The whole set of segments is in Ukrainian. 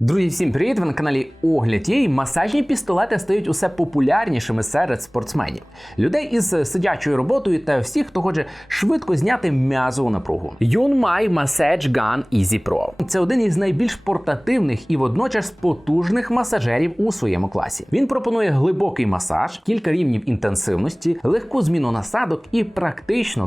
Друзі, всім привіт! Ви на каналі Огляд є. І масажні пістолети стають усе популярнішими серед спортсменів, людей із сидячою роботою та всіх, хто хоче швидко зняти м'язову напругу. Yunmai Massage Gun Easy Pro – це один із найбільш портативних і водночас потужних масажерів у своєму класі. Він пропонує глибокий масаж, кілька рівнів інтенсивності, легку зміну насадок і практично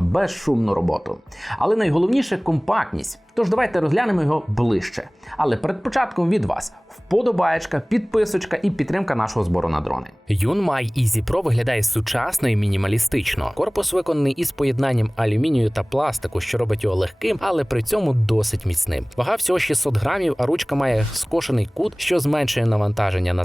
безшумну роботу. Але найголовніше компактність. Тож давайте розглянемо його ближче. Але перед початком від вас вподобаєчка, підписочка і підтримка нашого збору на дрони. Yunmai Easy Pro виглядає сучасно і мінімалістично. Корпус виконаний із поєднанням алюмінію та пластику, що робить його легким, але при цьому досить міцним. Вага всього 600 грамів, а ручка має скошений кут, що зменшує навантаження на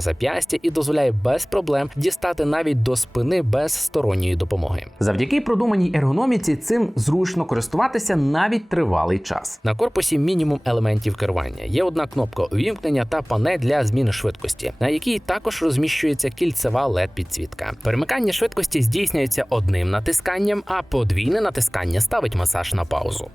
зап'ястя і дозволяє без проблем дістати навіть до спини без сторонньої допомоги. Завдяки продуманій ергономіці цим зручно користуватися навіть тривалий час. На корпусі мінімум елементів керування. Є одна кнопка увімкнення та панель для зміни швидкості, на якій також розміщується кільцева led підсвітка. Перемикання швидкості здійснюється одним натисканням, а подвійне натискання ставить масаж на паузу.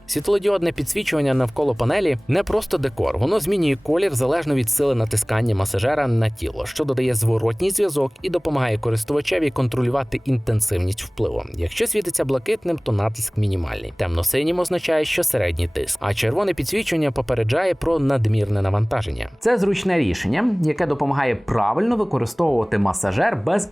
Світлодіодне підсвічування навколо панелі не просто декор, воно змінює колір залежно від сили натискання масажера на тіло, що додає зворотній зв'язок і допомагає користувачеві контролювати інтенсивність впливу. Якщо світиться блакитним, то натиск мінімальний. Темно-синім означає, що середній тиск, а червоне підсвічування попереджає про надмірне навантаження. Це зручне рішення, яке допомагає правильно використовувати масажер без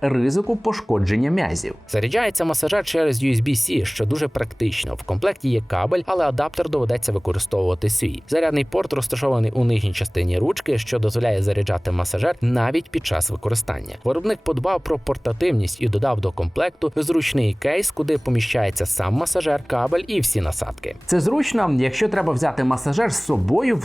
ризику пошкодження м'язів. Заряджається масажер через USB-C, що дуже практично. В комплекті є кабель, але адаптер доведеться використовувати свій. Зарядний порт розташований у нижній частині ручки, що дозволяє заряджати масажер навіть під час використання. Виробник подбав про портативність і додав до комплекту зручний кейс, куди поміщається сам масажер, кабель і всі насадки. Це зручно, якщо треба взяти масажер з собою в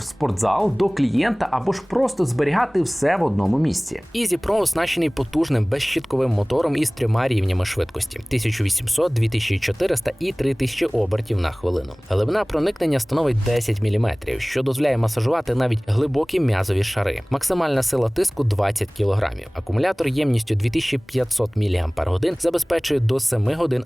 спортзал до клієнта або ж просто зберігати все в одному місці. Easy Pro оснащений потужним безщітковим мотором із трьома рівнями швидкості: 1800, 2400 і 3000 обертів на хвилину. Глибина проникнення становить 10 мм, що дозволяє масажувати навіть глибокі м'язові шари. Максимальна сила тиску 20 кг. Акумулятор ємністю 2500 мАч забезпечує до 7 годин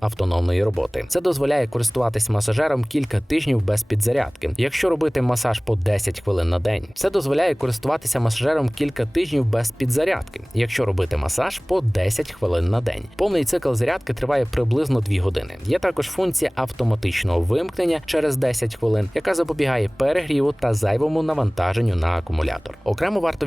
автономної роботи. Це дозволяє користуватись масажером кілька тижнів без підзарядки. Якщо робити масаж по 10 хвилин на день, це дозволяє користуватися масажером кілька тижнів без підзарядки. Якщо робити масаж по 10 хвилин на день. Повний цикл зарядки триває приблизно 2 години. Є також функція автоматичного вимкнення через 10 хвилин, яка запобігає перегріву та зайвому навантаженню на акумулятор. Окремо варто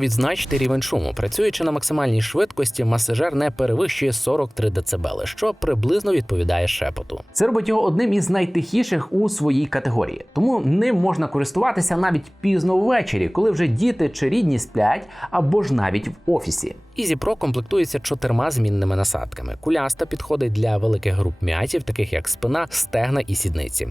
відзначити рівень шуму. Працюючи на максимальній швидкості, масажер не перевищує 43 дБ, що приблизно відповідає шепоту. Це робить його одним із найтихіших у своїй категорії, тому ним можна користуватися навіть пізно ввечері, коли вже діти чи рідні сплять, або ж навіть в офісі. Easy Pro комплектується чотирма змінними насадками. Куляста підходить для великих груп м'язів, таких як спина, стегна і сідниці.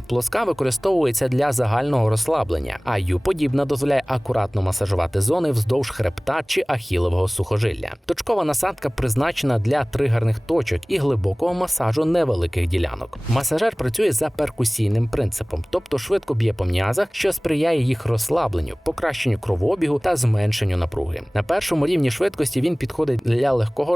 Плоска використовується для загального розслаблення, а Ю-подібна дозволяє акуратно масажувати зони вздовж хребта чи ахілового сухожилля. Точкова насадка призначена для тригерних точок і глибокого масажу невеликих ділянок. Масажер працює за перкусійним принципом, тобто швидко б'є по м'язах, що сприяє їх розслабленню, покращенню кровообігу та зменшенню напруги. На першому рівні швидкості він підходить для легкого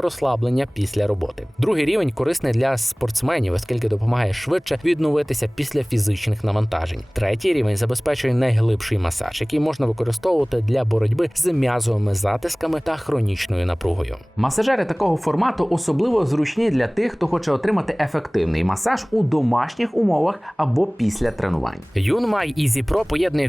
розслаблення після роботи. Другий рівень корисний для спортсменів, оскільки допомагає швидше відновитися після фізичних навантажень. Третій рівень забезпечує найглибший масаж, який можна використовувати для боротьби з м'язовими затисками та хронічною напругою. Масажери такого формату особливо зручні для тих, хто хоче отримати ефективний масаж у домашніх умовах або після тренувань. Yunmai Easy Поєднує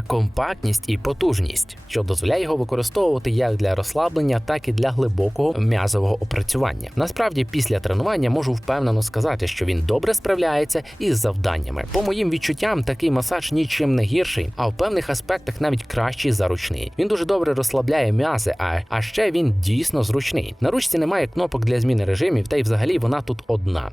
компактність і потужність, що дозволяє його використовувати як для розслаблення, так і для глибокого м'язового опрацювання. Насправді, після тренування можу впевнено сказати, що він добре справляється із завданнями. По моїм відчуттям, такий масаж нічим не гірший, а в певних аспектах навіть кращий за ручний. Він дуже добре розслабляє м'язи, а, а ще він дійсно зручний. На ручці немає кнопок для зміни режимів, та й взагалі вона тут одна.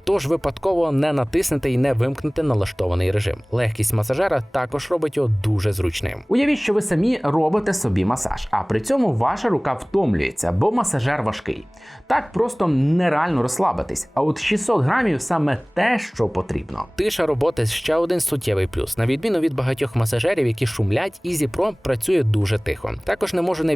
Тож випадково не натиснете і не вимкнете налаштований режим. Легкість масажера також робить його дуже зручним. Уявіть, що ви самі робите собі масаж, а при цьому ваша рука втомлюється, бо масажер важкий. важкий. Так просто нереально розслабитись. А от 600 грамів саме те, що потрібно. Тиша роботи ще один суттєвий плюс. На відміну від багатьох масажерів, які шумлять, Easy Pro працює дуже тихо. Також не можу не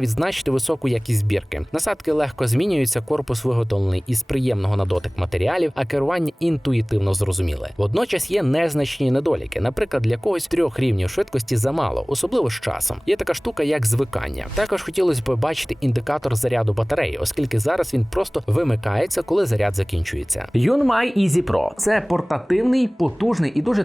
відзначити високу якість збірки. Насадки легко змінюються, корпус виготовлений із приємного на дотик матеріалів, а керування інтуїтивно зрозуміле. Водночас є незначні недоліки. Наприклад, для когось трьох рівнів швидкості замало, особливо з часом. Є така штука, як звикання. Також хотілося б бачити індикатор заряду батареї, оскільки зараз він просто вимикається, коли заряд закінчується. Yunmai Easy Pro – це портативний, потужний і дуже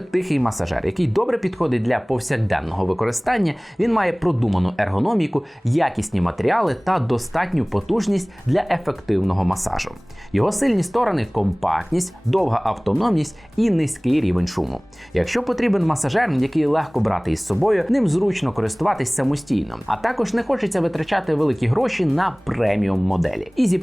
тихий масажер, який добре підходить для повсякденного використання. Він має продуману ергономіку, якісні матеріали та достатню потужність для ефективного масажу. Його сильні сторони компактність, довга автономність і низький рівень шуму. Якщо потрібен масажер, який легко брати із собою, ним зручно користуватись самостійно, а також не хочеться витрачати великі гроші на преміум моделі. Easy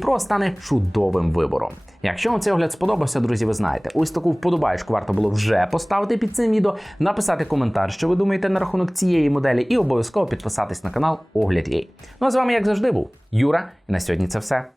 Pro стане чудовим вибором. Якщо вам цей огляд сподобався, друзі, ви знаєте, ось таку вподобаєчку варто було вже поставити під цим відео, написати коментар, що ви думаєте на рахунок цієї моделі, і обов'язково підписатись на канал Огляд Їй. Ну а з вами, як завжди, був Юра, і на сьогодні це все.